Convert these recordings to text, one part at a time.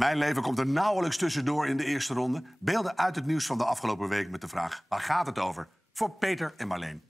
Mijn leven komt er nauwelijks tussendoor in de eerste ronde. Beelden uit het nieuws van de afgelopen week met de vraag... waar gaat het over? Voor Peter en Marleen.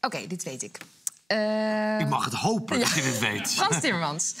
Oké, dit weet ik. Uh, ik mag het hopen dat je dit weet. Frans Timmermans.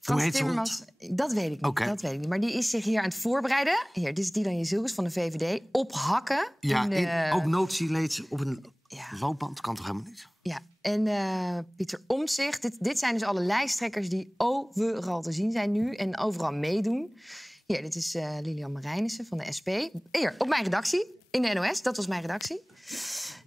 Frans heet Timmermans, dat weet ik niet. Oké. Dat weet ik niet. Maar die is zich hier aan het voorbereiden. Hier, dit is Dylan Jezilgus van de VVD. Op hakken. Ja, in de- in- ook notie leed ze op een Ja. loopband. Kan toch helemaal niet? Ja, en eh, Pieter Omtzigt. Dit, dit zijn dus alle lijsttrekkers die overal te zien zijn nu en overal meedoen. Hier, dit is eh, Lilian Marijnissen van de SP. Hier, op mijn redactie, in de NOS. Dat was mijn redactie.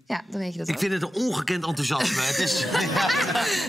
Ja, dan weet je dat Ik ook. vind het een ongekend enthousiasme. het is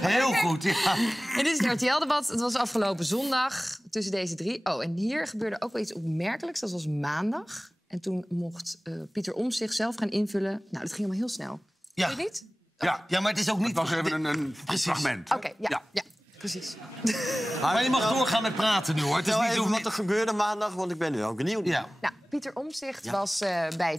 ja, heel goed. Ja. En dit is het RTL-debat. Het was afgelopen zondag tussen deze drie. Oh, en hier gebeurde ook wel iets opmerkelijks. Dat was maandag. En toen mocht eh, Pieter Omtzigt zelf gaan invullen. Nou, dat ging allemaal heel snel. Ja. Je niet? Ja, ja, maar het is ook niet... het was even een, een fragment. Oké, ja, Ja. ja. precies. Maar je mag doorgaan met praten nu, hoor. Het is niet even zo... wat er gebeurde maandag, want ik ben nu ook benieuwd. Ja. Nou, Pieter Ja. was eh, bij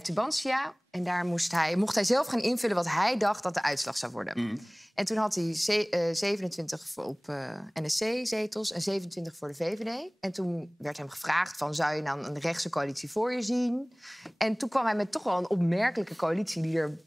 Tubantia. En daar moest hij, mocht hij zelf gaan invullen wat hij dacht dat de uitslag zou worden. En toen had hij ze- eh, 27 voor- op eh, NSC-zetels en 27 voor de VVD. En toen werd hem gevraagd van, zou je dan een rechtse coalitie voor je zien? En toen kwam hij met toch wel een opmerkelijke coalitie... die er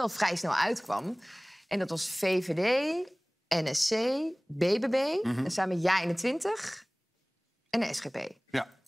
wel vrij snel uitkwam. En dat was VVD, NSC, BBB, en samen Ja21 en de SGP. Ja.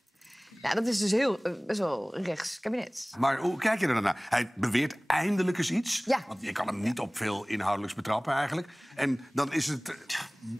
Nou, dat is dus heel, eh, best wel rechts kabinet. Maar hoe kijk je er dan naar? Hij beweert eindelijk eens iets. Ja. Want je kan hem niet op veel inhoudelijks betrappen eigenlijk. En dan is het... Uh,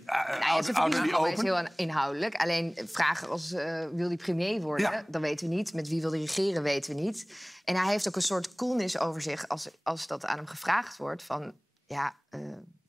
Nou ja, the verkiezingsprogramma is heel inhoudelijk. Alleen vragen als eh, wil hij premier worden, Ja. dat weten we niet. Met wie wil hij regeren, weten we niet. En hij heeft ook een soort coolness over zich als, als dat aan hem gevraagd wordt. Van, ja, eh,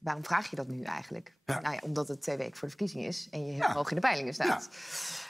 waarom vraag je dat nu eigenlijk? Ja. Nou ja, omdat het twee weken voor de verkiezing is en je heel Ja. hoog in de peilingen staat.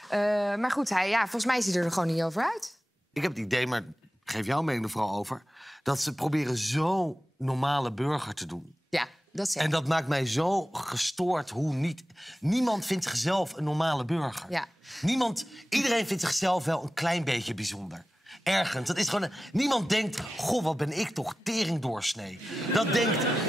Eh, maar goed, hij, ja, volgens mij ziet hij er gewoon niet over uit. Ik heb het idee, maar geef jouw mening er vooral over... dat ze proberen zo normale burger te doen. Ja, dat zeg En dat maakt mij zo gestoord hoe niet... Niemand vindt zichzelf een normale burger. Ja. Niemand, iedereen vindt zichzelf wel een klein beetje bijzonder. Ergens. Dat is gewoon niemand denkt, goh, wat ben ik toch tering doorsnee. Dat denkt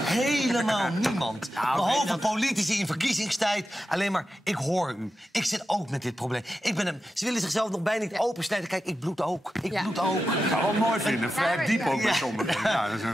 helemaal niemand. Behalve politici in verkiezingstijd. Alleen maar, ik hoor u. Ik zit ook met dit probleem. Ik ben hem, ze willen zichzelf nog bijna niet opensnijden. Kijk, ik bloed ook. Ik Ja. bloed ook. Ik zou wel mooi vinden. Vrij diep ook bij sommigen.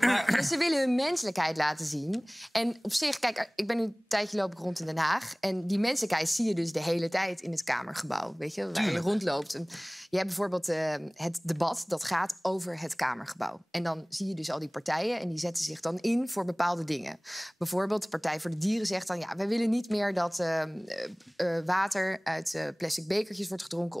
Een- ze willen hun menselijkheid laten zien. En op zich, kijk, ik ben nu een tijdje loop ik rond in Den Haag. En die menselijkheid zie je dus de hele tijd in het Kamergebouw. Weet je, waar je rondloopt. En Je hebt bijvoorbeeld eh, het debat dat gaat over het Kamergebouw. En dan zie je dus al die partijen en die zetten zich dan in voor bepaalde dingen. Bijvoorbeeld de Partij voor de Dieren zegt dan... ja, wij willen niet meer dat eh, eh, water uit eh, plastic bekertjes wordt gedronken...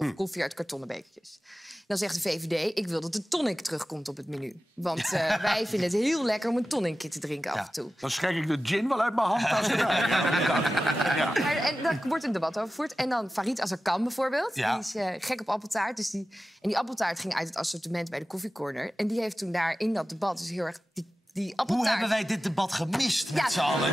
of koffie uit kartonnen bekertjes. Dan zegt de VVD, ik wil dat de tonic terugkomt op het menu. Want eh, wij vinden het heel lekker om een tonicje te drinken af en toe. Dan schenk ik de gin wel uit mijn handtas. erbij. Ja, inderdaad. Ja. Maar, en daar wordt een debat over gevoerd. En dan Farid Azarkan bijvoorbeeld. Ja. Die is eh, gek op appeltaart. Dus die, en die appeltaart ging uit het assortiment bij de koffiecorner. En die heeft toen daar in dat debat dus heel erg die, die Hoe hebben wij dit debat gemist met Ja, z'n allen?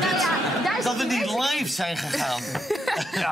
nou ja, dat we niet live zijn gegaan.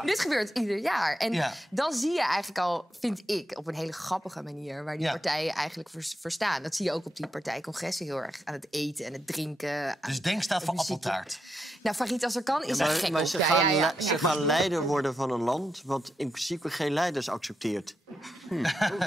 Dit gebeurt ieder jaar. En Ja. dan zie je eigenlijk al, vind ik, op een hele grappige manier... waar die Ja. partijen eigenlijk voor, voor staan. Dat zie je ook op die partijcongressen heel erg. Aan het eten en het drinken. Dus denk staat voor muziek. appeltaart. Nou, Farid Azarkan is er Maar, gek maar ze Ja, gaan ja, ja. le- zeg maar leider worden van een land... wat in principe geen leiders accepteert.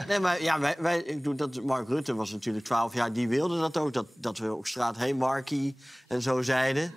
Nee, maar ja, wij, wij, ik doe dat, Mark Rutte was natuurlijk 12 jaar, die wilde dat ook. Dat, dat we op straat heen Markie en zo zeiden.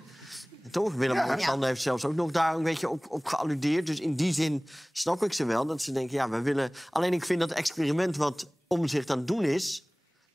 En toch, Willem-Alexander heeft zelfs ook nog daar een beetje op, op gealludeerd. Dus in die zin snap ik ze wel. Dat ze denken, ja, we willen... Alleen ik vind dat experiment wat om zich aan het doen is...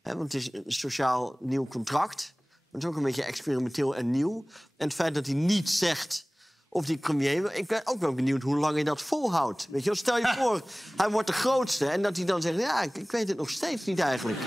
Hè, want het is een sociaal nieuw contract... maar het is ook een beetje experimenteel en nieuw. En het feit dat hij niet zegt of die premier... Ik ben ook wel benieuwd hoe lang hij dat volhoudt. Weet je, stel je voor, hij wordt de grootste... en dat hij dan zegt, ja, ik, ik weet het nog steeds niet eigenlijk.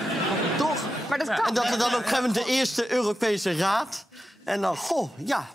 Toch? Maar dat kan. En dat er dan op een gegeven moment de eerste Europese raad... en dan, goh, ja,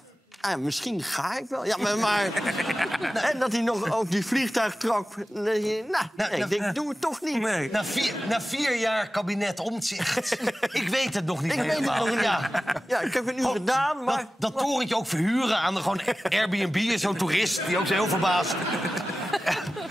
ah, misschien ga ik wel. Ja, maar... maar en dat hij nog ook die vliegtuig trok. Nou, ik denk, doe het toch niet. Na, vier, na vier jaar kabinet omzicht. ik weet het nog niet Ik weet het nog niet. Ja. Ja, ik heb het nu gedaan, maar... Dat, dat torentje ook verhuren aan de gewoon Airbnb zo'n toerist die ook zo heel verbaasd.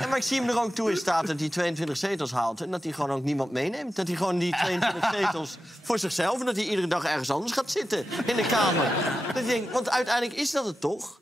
Maar ik zie hem er ook toe in staat dat hij 22 zetels haalt... en dat hij gewoon ook niemand meeneemt. Dat hij gewoon die 22 zetels voor zichzelf... en dat hij iedere dag ergens anders gaat zitten in de Kamer. Dat ik denk, want uiteindelijk is dat het toch?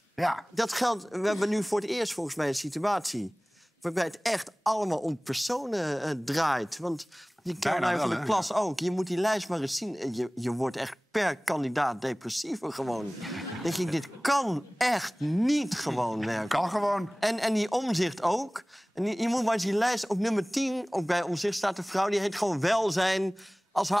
Ja. Dat geldt, we hebben nu voor het eerst volgens mij een situatie... waarbij het echt allemaal om personen eh, draait. Want die Bijna Caroline van hè? Plas ook. Je moet die lijst maar eens zien. En Je, je wordt echt per kandidaat depressiever gewoon. Denk je, dit kan echt niet gewoon werken. Kan gewoon. En, en die omzicht ook. En die, je moet maar eens die lijst, op nummer 10, ook bij omzicht staat een vrouw... die heet gewoon welzijn als haar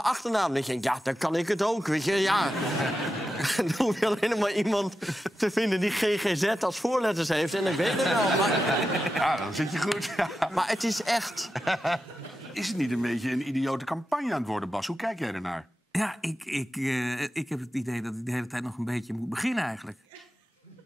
achternaam. Dan denk je, ja, dan kan ik het ook, weet je, ja. dan hoef je alleen nog maar iemand te vinden die GGZ als voorletters heeft. En dan weet je het wel. Maar, Ja, dan zit je goed. Ja. maar het is echt... Is het niet een beetje een idiote campagne aan het worden, Bas? Hoe kijk jij ernaar? Ja, ik, ik, eh, ik heb het idee dat ik de hele tijd nog een beetje moet beginnen eigenlijk.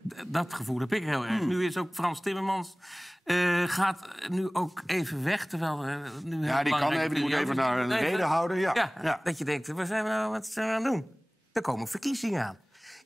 D- dat gevoel heb ik heel erg. Hmm. Nu is ook Frans Timmermans eh, gaat nu ook even weg, terwijl er nu Ja, die kan even, die moet even naar een reden houden. Ja. Ja, Ja. dat je denkt, wat zijn we nou wat zijn we aan het doen? Er komen verkiezingen aan.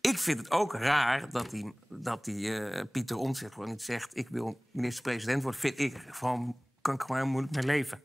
Ik vind het ook raar dat die, dat die eh, Pieter Omtzigt gewoon niet zegt... ik wil minister-president worden. Vind ik gewoon, kan ik gewoon heel moeilijk mee leven.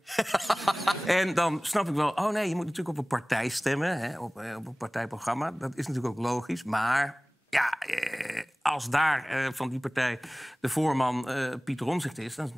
en dan snap ik wel, oh nee, je moet natuurlijk op een partij stemmen. Hè, op, eh, op een partijprogramma. Dat is natuurlijk ook logisch. Maar ja, eh, als daar eh, van die partij de voorman eh, Pieter Omtzigt is... dan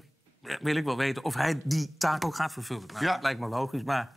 wil ik wel weten of hij die taak ook gaat vervullen. Nou, Ja. dat lijkt me logisch, maar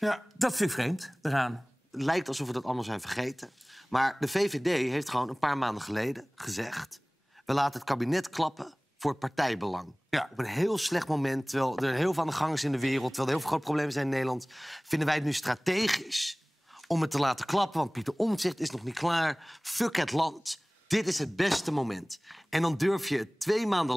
Ja. dat vind ik vreemd eraan. Het lijkt alsof we dat allemaal zijn vergeten. Maar de VVD heeft gewoon een paar maanden geleden gezegd... we laten het kabinet klappen voor het partijbelang. Ja. Op een heel slecht moment, terwijl er heel veel aan de gang is in de wereld... terwijl er heel veel grote problemen zijn in Nederland... vinden wij het nu strategisch om het te laten klappen. Want Pieter Omtzigt is nog niet klaar. Fuck het land. Dit is het beste moment. En dan durf je het twee maanden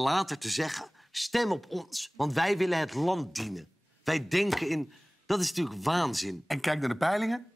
later te zeggen... stem op ons, want wij willen het land dienen. Wij denken in... Dat is natuurlijk waanzin. En kijk naar de peilingen.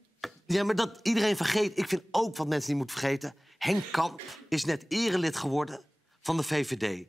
Ja, maar dat iedereen vergeet. Ik vind ook wat mensen niet moeten vergeten. Henk Kamp is net erelid geworden van de VVD.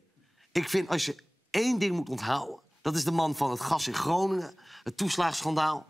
Ik vind als je één ding moet onthouden... dat is de man van het gas in Groningen, het toeslagenschandaal.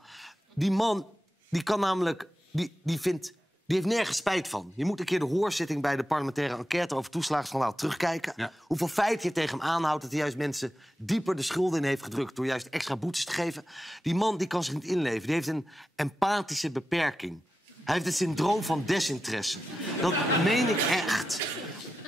Die man, die kan namelijk... Die, die, vindt, die heeft nergens spijt van. Je moet een keer de hoorzitting bij de parlementaire enquête... over het toeslagenschandaal terugkijken. Ja. Hoeveel feiten je tegen hem aanhoudt... dat hij juist mensen dieper de schulden in heeft gedrukt... door juist extra boetes te geven. Die man die kan zich niet inleven. Die heeft een empathische beperking. Hij heeft het syndroom van desinteresse. Dat meen ik echt.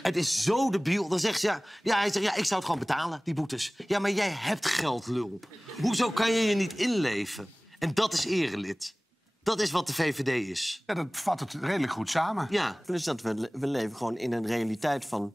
Het is zo debiel. Dan zegt ze, ja, ja, hij zegt, ja, ik zou het gewoon betalen, die boetes. Ja, maar jij hebt geld, lul. Hoezo kan je je niet inleven? En dat is erelid. Dat is wat de VVD is. Ja, dat vat het redelijk goed samen. Ja. Plus dat we, we leven gewoon in een realiteit van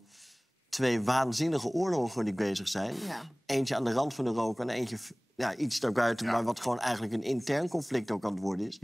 twee waanzinnige oorlogen die bezig zijn. Ja. Eentje aan de rand van Europa en eentje ja, iets daarbuiten... Ja. maar wat gewoon eigenlijk een intern conflict ook aan het worden is.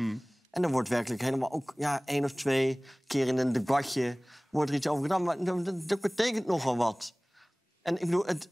En dan wordt werkelijk helemaal ook ja, één of twee keer in een debatje... wordt er iets over gedaan, maar dat, betekent nogal wat. En ik bedoel, het,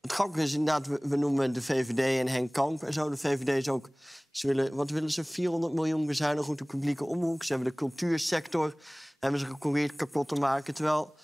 het grappige is inderdaad, we, noemen de VVD en Henk Kamp en zo. De VVD is ook, ze willen, wat willen ze, 400 miljoen bezuinigen op de publieke omroep. Ze hebben de cultuursector, hebben ze geprobeerd kapot te maken. Terwijl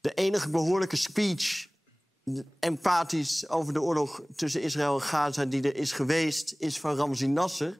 de enige behoorlijke speech, empathisch over de oorlog tussen Israël en Gaza... die er is geweest, is van Ramzi Nasser.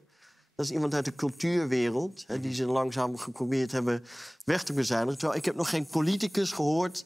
Dat is iemand uit de cultuurwereld, hè, die ze langzaam geprobeerd hebben weg te bezuinigen. Terwijl ik heb nog geen politicus gehoord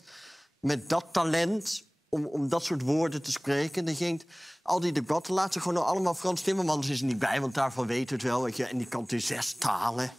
met dat talent om, om dat soort woorden te spreken. Dat je denkt, al die debatten, laat ze gewoon nou allemaal... Frans Timmermans is er niet bij, want daarvan weet het wel. Weet je, en die kan in zes talen.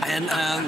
En, ehm,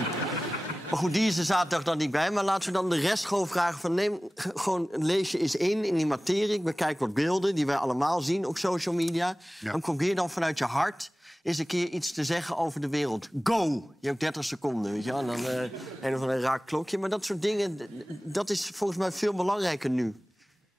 maar goed, die is er zaterdag dan niet bij. Maar laten we dan de rest gewoon vragen van... neem gewoon, lees je eens in, in die materie. Bekijk wat beelden die wij allemaal zien op social media. Ja. En probeer dan vanuit je hart eens een keer iets te zeggen over de wereld. Go! Je hebt 30 seconden, weet je wel. En dan eh, een of ander raak klokje. Maar dat soort dingen, dat is volgens mij veel belangrijker nu.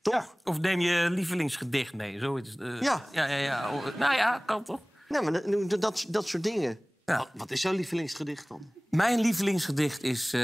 Toch? Of neem je lievelingsgedicht mee, zoiets. eh, Ja. Ja, ja, ja. Oh, Nou ja, kan toch? Nee, maar dat, dat, dat soort dingen. Ja. Wat, wat is jouw lievelingsgedicht dan? Mijn lievelingsgedicht is... eh,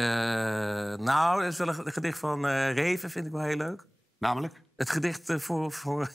nou, dat is wel een ge- gedicht van eh, Reven, vind ik wel heel leuk. Namelijk? Het gedicht eh, voor... voor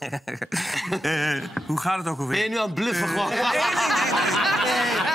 Eh, hoe gaat het ook alweer? Ben je nu aan het bluffen gewoon?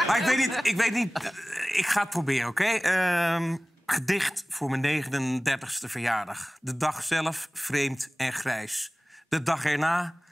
Maar ik weet niet, ik weet niet, eh, ik ga het proberen, oké? Ehm, gedicht voor mijn 39ste verjaardag. De dag zelf vreemd en grijs. De dag erna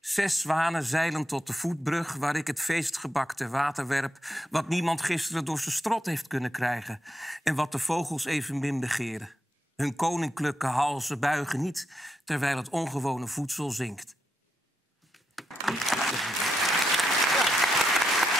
zes zwanen zeilen tot de voetbrug... waar ik het feestgebak ter water werp... wat niemand gisteren door zijn strot heeft kunnen krijgen... en wat de vogels evenmin begeren. Hun koninklijke halzen buigen niet... terwijl het ongewone voedsel zinkt.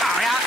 Nou ja,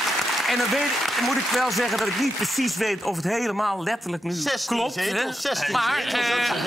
En dan weet, ik- moet ik wel zeggen dat ik niet precies weet of het helemaal letterlijk nu 16 klopt. zetels, hè. 16 maar eh,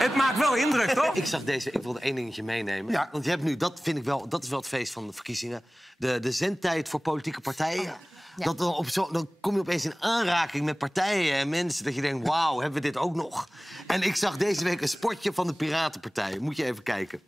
het maakt wel indruk, toch? Ik zag deze, ik wilde één dingetje meenemen. Ja. Want je hebt nu, dat vind ik wel, dat is wel het feest van de verkiezingen. De, de zendtijd voor politieke partijen. Ja. Dat dan, op zo, dan kom je opeens in aanraking met partijen en mensen. Dat je denkt, wauw, hebben we dit ook nog? En ik zag deze week een spotje van de Piratenpartij. Moet je even kijken.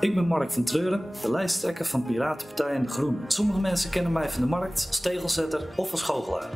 Ik ben Mark van Treuren, de lijsttrekker van Piratenpartij en de Groenen. Sommige mensen kennen mij van de markt als tegelzetter of als goochelaar.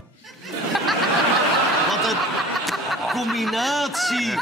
Wat een combinatie.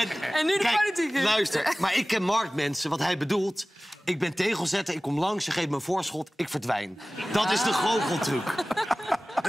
En, En nu de kijk, politiek in. Luister, maar ik ken marktmensen. Wat hij bedoelt, ik ben tegelzetter, ik kom langs, je geeft me een voorschot, ik verdwijn. Dat is de goocheltruc.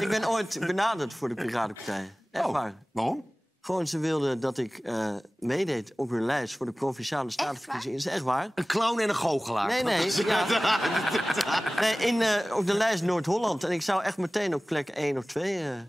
Ik ben ooit benaderd voor de Piratenpartij. Echt Oh, waar. waarom? Gewoon, ze wilden dat ik eh, meedeed op hun lijst voor de Provinciale Statenverkiezingen. Is echt waar? Een clown en een goochelaar. Nee, nee. Ja. nee in, eh, op de lijst Noord-Holland. En ik zou echt meteen op plek 1 of 2 eh, Je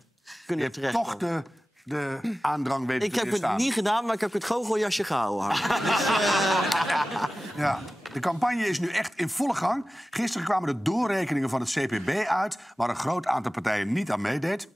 kunnen hebt terecht. toch de, de aandrang weten Ik te heb het niet gedaan, maar ik heb het goocheljasje gehouden. Dus, eh, Ja. De campagne is nu echt in volle gang. Gisteren kwamen de doorrekeningen van het CPB uit... waar een groot aantal partijen niet aan meedeed.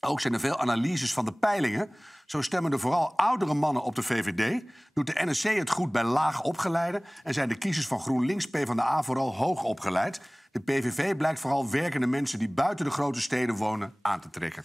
Ook zijn er veel analyses van de peilingen. Zo stemmen er vooral oudere mannen op de VVD. Doet de NSC het goed bij laag opgeleiden... en zijn de kiezers van GroenLinks PvdA vooral hoog opgeleid. De PVV blijkt vooral werkende mensen die buiten de grote steden wonen aan te trekken.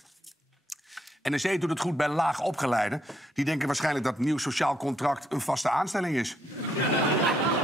NSC doet het goed bij laag opgeleiden. Die denken waarschijnlijk dat nieuw sociaal contract een vaste aanstelling is.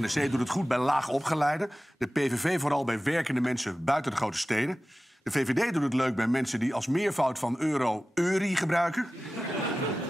NRC doet het goed bij laag opgeleiden. De PVV vooral bij werkende mensen buiten de grote steden. De VVD doet het leuk bij mensen die als meervoud van euro euri gebruiken.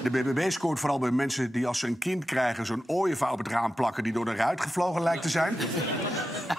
De BBB scoort vooral bij mensen die als ze een kind krijgen... zo'n ooievaar op het raam plakken die door de ruit gevlogen lijkt te zijn.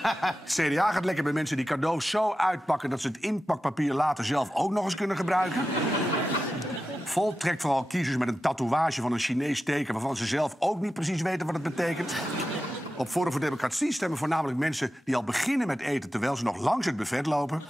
CDA gaat lekker bij mensen die cadeaus zo uitpakken... dat ze het inpakpapier later zelf ook nog eens kunnen gebruiken. Volt trekt vooral kiezers met een tatoeage van een Chinees teken... waarvan ze zelf ook niet precies weten wat het betekent. Op Forum voor Democratie stemmen voornamelijk mensen die al beginnen met eten... terwijl ze nog langs het buffet lopen.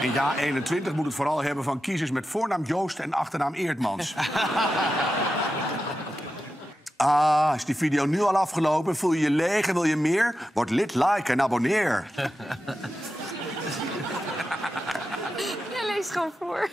In jaar 21 moet het vooral hebben van kiezers met voornaam Joost en achternaam Eertmans. Ah, is die video nu al afgelopen? Voel je je leeg en wil je meer? Word lid, like en abonneer. Je leest gewoon voor.